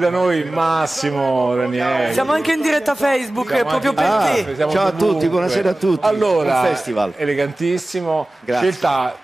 Da noi Massimo Ranieri. Siamo anche in diretta Facebook Siamo proprio anche- per Ah, Ciao a tutti, buonasera a tutti. Allora, festival. elegantissimo, Grazie. scelta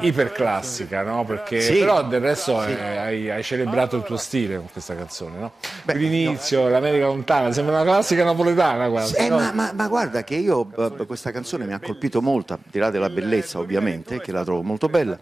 iperclassica, no? Perché Sì. però del resto eh, hai, hai celebrato il tuo stile con questa canzone, no? L'inizio, l'America lontana, sembra una classica napoletana quasi. Eh, no? ma, ma- ma guarda che io eh, questa canzone mi ha colpito molto, al di là della bellezza ovviamente, che la trovo molto bella,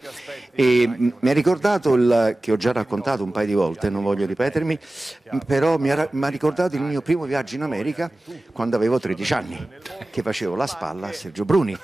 e mi ha ricordato il, che ho già raccontato un paio di volte, non voglio ripetermi, però mi ha, mi ha ricordato il mio primo viaggio in America quando avevo 13 anni, che facevo la spalla a Sergio Bruni,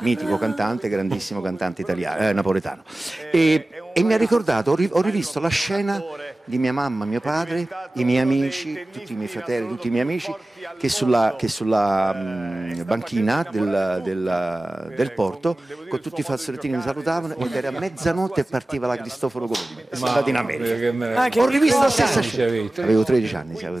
mitico cantante, grandissimo cantante italiano, eh, napoletano. E, e mi ha ricordato, ho, ri- ho rivisto la scena di mia mamma, mio padre, i miei amici, tutti i miei fratelli, tutti i miei amici, che sulla, che sulla, mm, banchina del, del- del porto, con tutti i fazzolettini mi salutavano ed era mezzanotte e partiva la Cristoforo Colombo. È stato in America. Che me- Ah, Ho rivisto la stessa scena. Avevo 13 anni, sì, avevo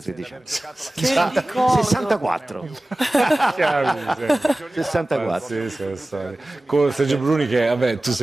13 anni. Che ricordo. 64. Chiaro, sì. 64. Pazzesca la storia. Con Sergio Bruni che, vabbè, tu sei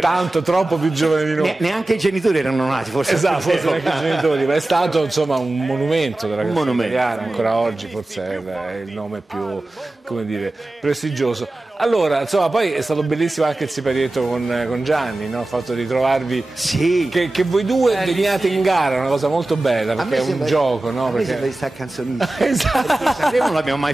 tanto, troppo più giovane di noi. Ne- neanche i genitori erano nati, forse. Esatto, forse anche i genitori, ma è stato insomma un monumento della canzone monumento. italiana, ancora oggi forse è, il nome più, come dire, prestigioso. Allora, insomma, poi è stato bellissimo anche il siparietto con, con Gianni, no? il fatto di trovarvi, Sì. che, che voi due veniate in gara, è una cosa molto bella, perché è un sembra- gioco, no? A Perché- sembra di stare canzonista. Esatto. Sanremo non l'abbiamo mai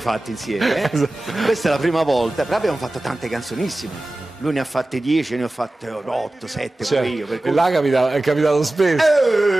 fatto insieme, eh? questa è la prima volta, però abbiamo fatto tante canzonissime. Lui ne ha fatte 10, ne ho fatte 8, 7 Cioè, io. Per cui- là capita- è capitato spesso,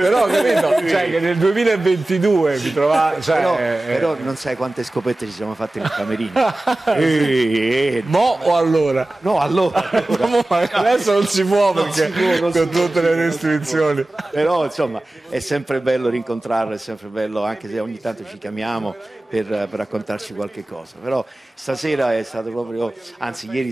però capito? Cioè, che nel 2022 vi trovate, cioè, però, eh, eh, però non sai quante scopette ci siamo fatte nel camerino. Eh, eh, mo o allora? no, allora, allora. Mo, adesso non si può perché si può, si con può, tutte le restrizioni. Però insomma è sempre bello rincontrarlo, è sempre bello anche se ogni tanto ci chiamiamo per, per raccontarci qualche cosa. Però stasera è stato proprio, anzi ieri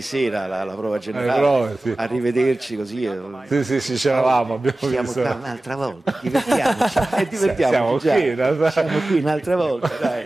sera la, la prova generale, prove, sì. arrivederci così. eh, Sì, sì, sì, c'eravamo, abbiamo Siamo visto. qua un'altra volta, divertiamoci, eh, divertiamoci. Siamo qui. Siamo qui un'altra volta, dai.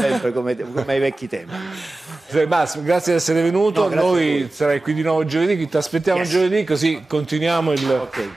Sempre come, come ai vecchi tempi. Sì, Massimo, grazie di essere venuto. No, grazie a Noi sarai qui di nuovo giovedì, ti aspettiamo Yes. giovedì così continuiamo il,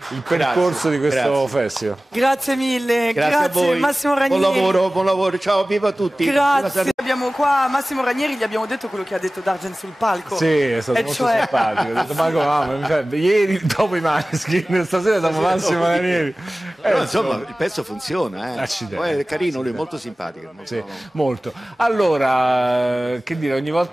il percorso Grazie, di questo grazie. festival. Grazie mille, Grazie, a voi. Massimo Ranieri. Buon lavoro, buon lavoro. Ciao, viva tutti. Viva Grazie. Abbiamo qua Massimo Ranieri, gli abbiamo detto quello che ha detto Dargen sul palco. Sì, è stato E molto cioè- simpatico. Ho detto, ma come, ah, ma mi fa- ieri dopo i Maneskin, stasera dopo Massimo Ranieri. Però Eh, insomma il pezzo funziona, eh. Accidenti. Poi è carino, lui è molto simpatico. molto- Sì, molto. Allora, che dire, ogni volta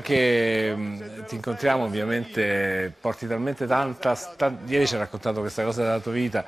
che mh, ti incontriamo ovviamente porti talmente tanta... Ieri ci hai raccontato questa cosa della tua vita.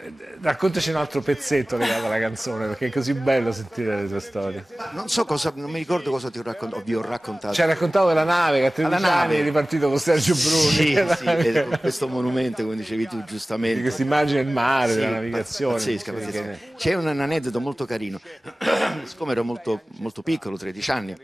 Eh, Raccontaci un altro pezzetto legato alla canzone, perché è così bello sentire le tue storie. Non so cosa, non mi ricordo cosa ti ho raccontato, vi ho raccontato. Ci hai raccontato della nave che a 13 Alla nave. anni eri partito con Sergio Bruni. Sì, sì, eh, con questo monumento, come dicevi tu Di giustamente. questa immagine del mare, Sì, della navigazione. pazzesca, sì, pazzesca. che- C'è un, un aneddoto molto carino. Siccome ero molto, molto piccolo, 13 anni,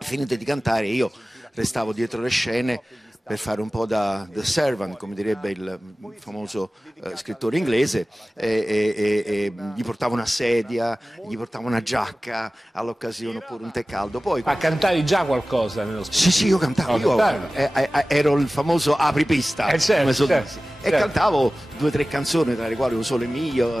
finito di cantare, io restavo dietro le scene per fare un po' da the servant, come direbbe il famoso eh, scrittore inglese, e, e- e- gli portavo una sedia, gli portavo una giacca all'occasione oppure un tè caldo. Poi Ma cantavi già qualcosa nello spazio? sì, sì, io cantavo, Oh, io cantavi? eh, eh, ero il famoso apripista, Eh, certo, certo, e certo. cantavo due o tre canzoni, tra le quali Un sole mio,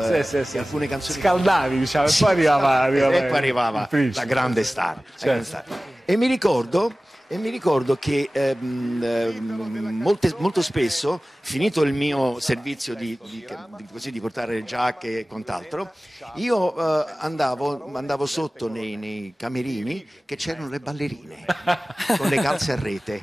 eh, Sì, sì, sì, alcune canzoni. Scaldavi, diciamo, e poi arrivava, arrivava e poi arrivava la grande star. la Certo. grande star. E mi ricordo. E mi ricordo che ehm, ehm, molte- molto spesso, finito il mio servizio di, di- di- così, di portare le giacche e quant'altro, io eh, andavo, andavo sotto nei, nei camerini che c'erano le ballerine con le calze a rete.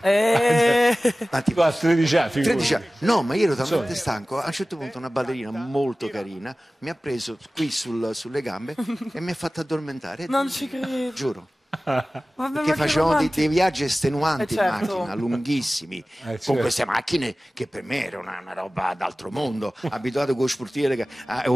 Eh, Ma Tu tipo, a 13 anni, figurati. 13 anni. No, ma io ero talmente stanco. A un certo punto una ballerina molto carina mi ha preso qui sul- sulle gambe e mi ha fatto addormentare. non ci credo. Giuro. Vabbè, Perché che facevamo dei, dei viaggi estenuanti Eh, in certo. macchina, lunghissimi, certo. con queste macchine che per me era una, una roba d'altro mondo. Abituato con lo sportiere,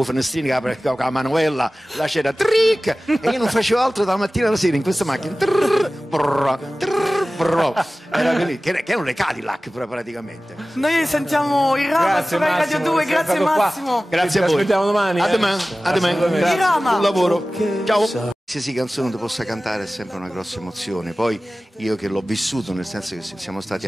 finestrino che apre- con la manuella, là c'era trick, e io non facevo altro dalla mattina alla sera in questa macchina. Trrr, brrr, trrr, brrr. Era bellissimo, che, che erano le Cadillac pra- praticamente. Noi sentiamo il Rama Grazie, su Radio 2, sei grazie. Massimo. Grazie a Ci voi. aspettiamo domani, A eh. domani. A domani. Grazie. Irama. Buon lavoro. Ciao. Qualsiasi canzone tu possa cantare è sempre una grossa emozione. Poi io che l'ho vissuto, nel senso che siamo stati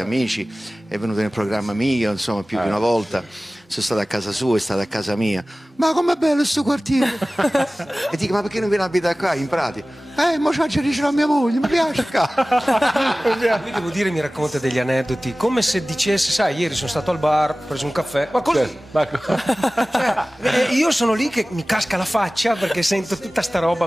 amici, è venuto nel programma mio, insomma, più di una volta. Sono stato a casa sua, è stato a casa mia. Ma com'è bello questo quartiere! e dico, ma perché non viene a abitare qua in Prati? Eh, ma c'è dice mia moglie, mi piace qua. Lui devo dire mi racconta degli aneddoti, come se dicesse, sai, ieri sono stato al bar, ho preso un caffè, ma così. Ma- Cioè, eh, io sono lì che mi casca la faccia perché sento tutta sta roba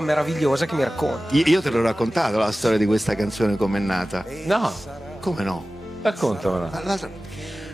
meravigliosa che mi racconta. Io te l'ho raccontato la storia di questa canzone come è nata. no, Come no? raccontamela. L'altra-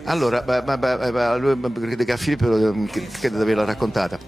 Allora, beh, beh, beh, lui- beh, credo che a Filippo lo- che- credo di averla raccontata.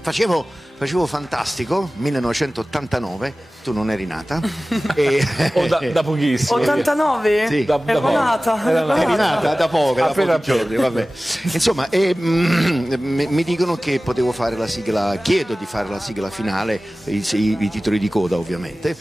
Facevo, facevo Fantastico 1989, tu non eri nata. e, O da, da pochissimo. 89? Sì. Da- da nata. Era nata. Eri nata da poco, da Appena pochi giorni, vabbè. Insomma, e, mm, mi mi dicono che potevo fare la sigla, chiedo di fare la sigla finale, i, i- i titoli di coda ovviamente.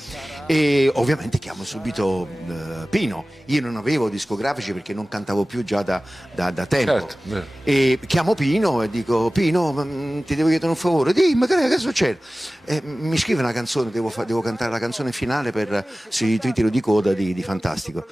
E ovviamente chiamo subito eh, Pino. Io non avevo discografici perché non cantavo più già da, da- da tempo. Certo. E chiamo Pino e dico: Pino, mm, ti devo chiedere un favore, dimmi che, che succede? E mi scrive una canzone, devo, fa- devo cantare la canzone finale per, sui titoli di coda di, di Fantastico.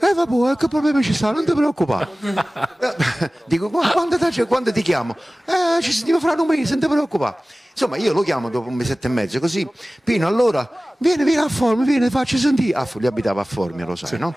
Eh vabbè, che problemi ci sta, non ti preoccupare. Eh, Dico, "Qua- quando, ti- quando ti chiamo? Eh, ci sentiamo fra un mese, non ti preoccupare. Insomma, io lo chiamo dopo un mesetto e mezzo, così. Pino, allora, vieni, vieni a Formia, vieni, facci sentire. Ah, lui abitava a Formia, lo sai, no?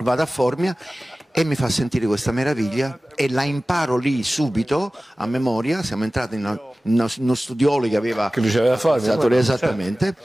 Vado a Formia e mi fa sentire questa meraviglia e la imparo lì subito a memoria. Siamo entrati in, una- in uno- in uno studiolo che aveva Che lui c'aveva a Formia, Esatto, quello, esattamente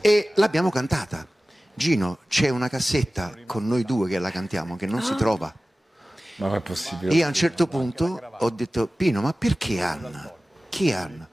e l'abbiamo cantata. Gino, c'è una cassetta con noi due che la cantiamo che non si trova. Ma non è possibile. E a un certo punto ho detto, Pino, ma perché Anna? Chi è Anna?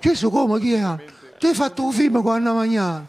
Gesù, come chi è Anna? Tu hai fatto un film con Anna Magnani.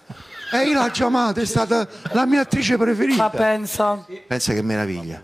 E io l'ho chiamata, è stata la mia attrice preferita. Ma pensa. Pensa che meraviglia.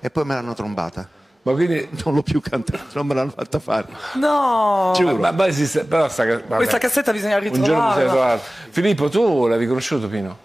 E poi me l'hanno trombata. Ma quindi. Non l'ho più cantata, non me l'hanno fatta fare. No. Ma, ma esiste, però sta, vabbè. Questa cassetta bisogna Un giorno ritrovarla. Filippo, tu l'avevi conosciuto Pino?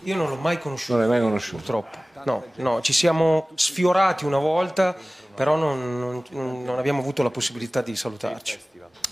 Io non l'ho mai conosciuto. Non l'hai mai conosciuto? Purtroppo. No, no, ci siamo sfiorati una volta, però non, non- non abbiamo avuto la possibilità di salutarci.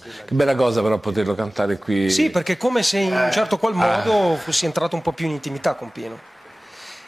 Che bella cosa però poterlo cantare qui. Sì, perché è come se in un certo qual modo fossi entrato un po' più in intimità con Pino.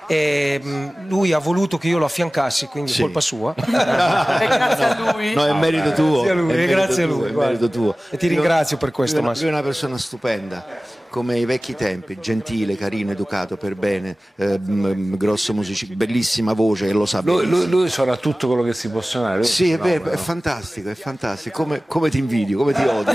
E mh, lui ha voluto che io lo affiancassi, quindi Sì. colpa sua. E grazie a lui. No, è merito tuo. Grazie a lui, è merito grazie a tuo, lui, è guarda. merito tuo. E ti ringrazio per questo, Lui è una- Massimo. Lui è una persona stupenda, come i vecchi tempi, gentile, carino, educato, per bene, eh, m- grosso musicista, bellissima voce e lo sa Lui, lui, lui suona tutto quello che si può suonare. Lui- Sì, è vero, è fantastico, è fantastico. Come, come ti invidio, come ti odio.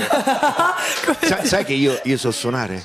sai, sai che io, io so suonare?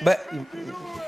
Beh,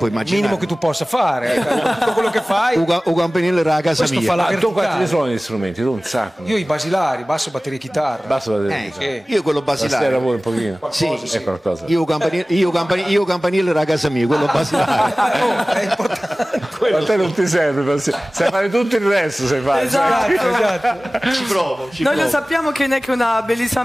Puoi il immaginare. minimo che tu possa fare, ecco, tutto quello che fai. Un, un campanile era a casa Questo mia. fa la Ah, tu quanti suoni gli strumenti? Tu un sacco. Io i basilari, basso, batteria, chitarra. Basta la Eh, Sì. Io quello basilare. pure un pochino. Sì, È qualcosa. io campanile, io campanile, io campanile era a casa mia, quello basilare. Oh, è importante. A te non ti serve, sai fare tutto il resto, sai fare. Esatto. esatto. ci provo, ci Noi lo provo. sappiamo che Neck è una bellissima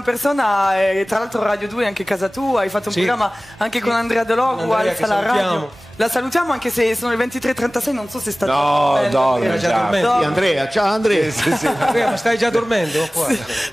persona, e tra l'altro Radio 2 è anche casa tua, hai fatto un Sì. programma anche con Andrea Delogu, alza la radio. salutiamo. La salutiamo anche se sono le 23.36, non so se sta No, Era già dormendo. Sì, Andrea, ciao Andrea. Andrea, ma stai già dormendo?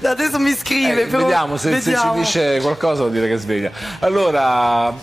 Adesso mi scrive, Eh, però vediamo se, se ci vediamo. dice qualcosa vuol dire che sveglia. Allora,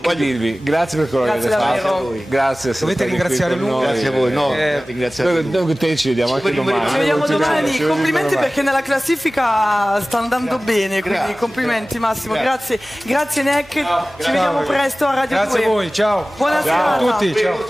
che dirvi? Grazie per quello Grazie che avete fatto. Grazie. Dovete ringraziare lui. Grazie a voi, no, Eh, ringraziate Noi, voi. noi te ci vediamo anche vediamo- domani. Ci vediamo Ci domani, vediamo complimenti domani. perché nella classifica sta andando bene, quindi Grazie. complimenti Massimo, grazie. Grazie Neck, ci vediamo presto a Radio Grazie 2. a voi, ciao. Buona Ciao a serata. tutti, ciao.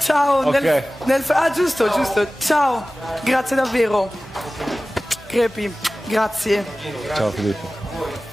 Ciao. Nel, Ok. nel- ah, giusto, giusto. Ciao. Grazie davvero. Crepi, grazie. Ciao Filippo.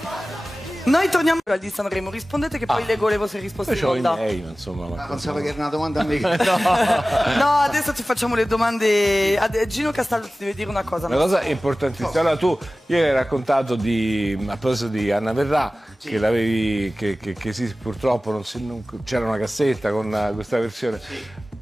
Noi torniamo al di Sanremo. Rispondete che poi leggo le vostre risposte Poi in c'ho i onda. miei, insomma. ma- Pensavo che era una domanda a me. No, adesso ti facciamo le domande. Ad- Gino Castaldo ti deve dire una cosa. Una cosa importantissima. Allora, tu ieri hai raccontato di, a proposito di Anna Verrà, che l'avevi, che, che- che sì, purtroppo non si- non- c'era una cassetta con eh, questa versione.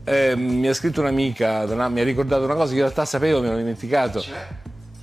Eh, mi ha scritto un'amica, Donà, mi ha ricordato una cosa che in realtà sapevo, mi ero dimenticato.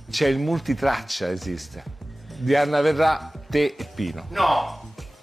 C'è il multitraccia, esiste. Di Anna Verrà, te e Pino.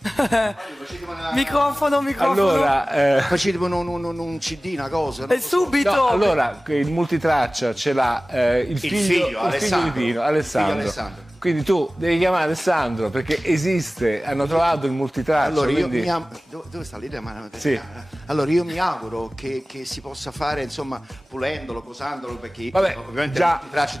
Microfono, microfono. Allora, eh, Facevo un, un- un- un CD, una cosa. no? E subito. no, allora il multitraccia ce l'ha eh, il, figlio, figlio, il figlio di Pino, Alessandro. Figlio Alessandro. Quindi tu devi chiamare Alessandro perché esiste, hanno trovato il multitraccia. Allora, io quindi- mi am- dove, sta lì la mano? Sì. Allora io mi auguro che, che si possa fare, insomma, pulendolo, posandolo, perché Vabbè, ovviamente già- i tracce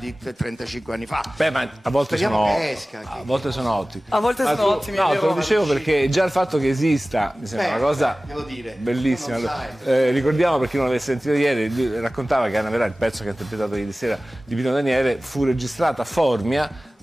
di 35 anni fa. Beh, ma a volte Speriamo sono, che esca, che- a volte sono ottimi. A volte Ma sono tu- ottimi, No, te lo dicevo perché già il fatto che esista mi sembra Beh, una cosa devo dire, bellissima. Allora, eh, ricordiamo per chi non l'avesse sentito ieri, lui raccontava che Anna Verà, il pezzo che ha interpretato ieri sera di Pino Daniele, fu registrato a Formia.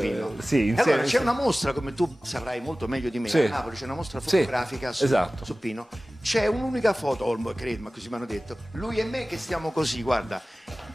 Pino. sì, allora c'è una mostra, come tu saprai molto meglio di me, Sì. a Napoli c'è una mostra Sì, fotografica su, esatto. su Pino. C'è un'unica foto, oh, credo, ma così mi hanno detto, lui e me che stiamo così, guarda,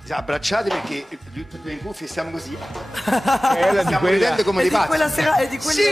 abbracciati perché gli- tutti in cuffie stiamo così. di Stiamo quella- ridendo come È di pazzi. quella sera, è di quella Sì,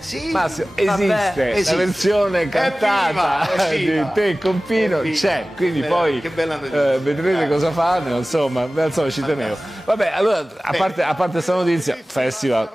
Sì. Massimo, Vabbè. esiste, Esiste. la versione cantata viva, è di te con Pino c'è, quindi Bella, poi che bella notizia. eh, vedrete cosa fanno, insomma, insomma ci tenevo. Vabbè, allora, a parte, a parte questa notizia, festival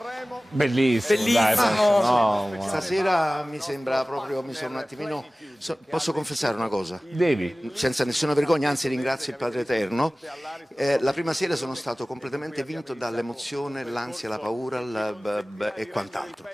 bellissimo, dai, Bellissimo. no, ma- Stasera mi sembra proprio, mi sono un attimino... so- posso confessare una cosa? devi. senza nessuna vergogna, anzi ringrazio il Padre Eterno. Eh, la prima sera sono stato completamente vinto dall'emozione, l'ansia, la paura il- b- b- e quant'altro.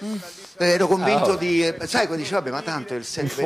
Eh, ero convinto di... eh, sai, quando dici, vabbè, ma tanto è il, set-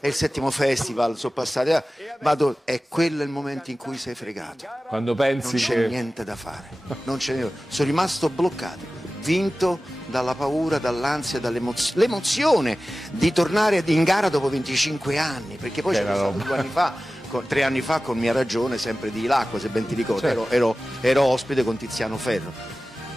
è il settimo festival, sono passati... eh, Vado, è quello il momento in cui sei fregato. Quando Non pensi c'è che... niente da fare. Non c'è niente. Sono rimasto bloccato, vinto dalla paura, dall'ansia, dall'emozione. L'emozione di tornare in gara dopo 25 anni, perché poi c'era stato due anni fa, con- tre anni fa con mia ragione, sempre di Lacqua, se ben ti ricordi, Certo. ero, ero- ero ospite con Tiziano Ferro.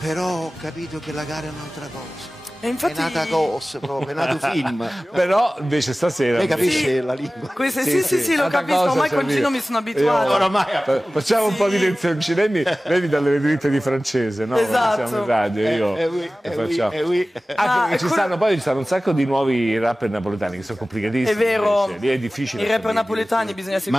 Però ho capito che la gara è un'altra cosa. E infatti È nata cos proprio, è nato film. Però invece stasera... Lei capisce Sì. la lingua? Queste, sì, sì, sì, lo Tanta capisco, ormai con. Gino mi sono abituato. Oramai Fa- Facciamo un po' di Sì. lezioni, lei, lei mi dà le dritte di francese, no? Quando Esatto. Siamo in radio, io Eh, eh, oui, eh, oui, facciamo. eh, oui. Anche Ah, e ci quello- stanno, poi ci stanno un sacco di nuovi rapper napoletani che sono complicatissimi. È vero, invece. Lì è difficile. i rapper napoletani bisogna Ma,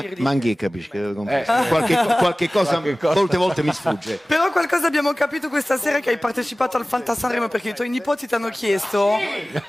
seguirli. ma anche capisci Eh. qualche, qualche cosa Qualche cosa. molte volte mi sfugge. Però qualcosa abbiamo capito questa sera che hai partecipato al Fanta Sanremo perché i tuoi nipoti ti hanno chiesto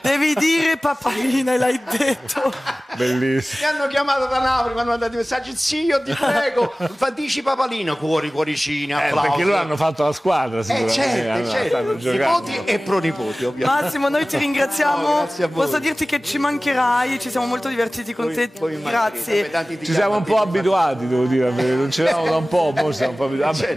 devi dire papalina e l'hai detto. Bellissimo. Mi hanno chiamato da Napoli, mi hanno mandato i messaggi, zio ti prego, fa dici papalino, cuori, cuoricini, Eh, perché loro hanno fatto la squadra Eh sicuramente. certo, allora certo. stanno giocando. Nipoti e pronipoti ovviamente. Massimo, noi ti ringraziamo. No, grazie a voi. Posso dirti che ci mancherai, ci siamo molto divertiti con te. Poi magari, vabbè, Grazie. Ci siamo un po' abituati, devo dire, perché non ci eravamo da un po', siamo un po' abituati. Vabbè, Certo,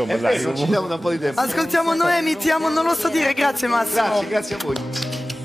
insomma, è dai. vero, ci siamo da un po' di tempo. Ascoltiamo Noemi, ti amo, non lo so dire. Grazie Massimo. Grazie, grazie a voi.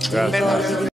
Grazie. Bella-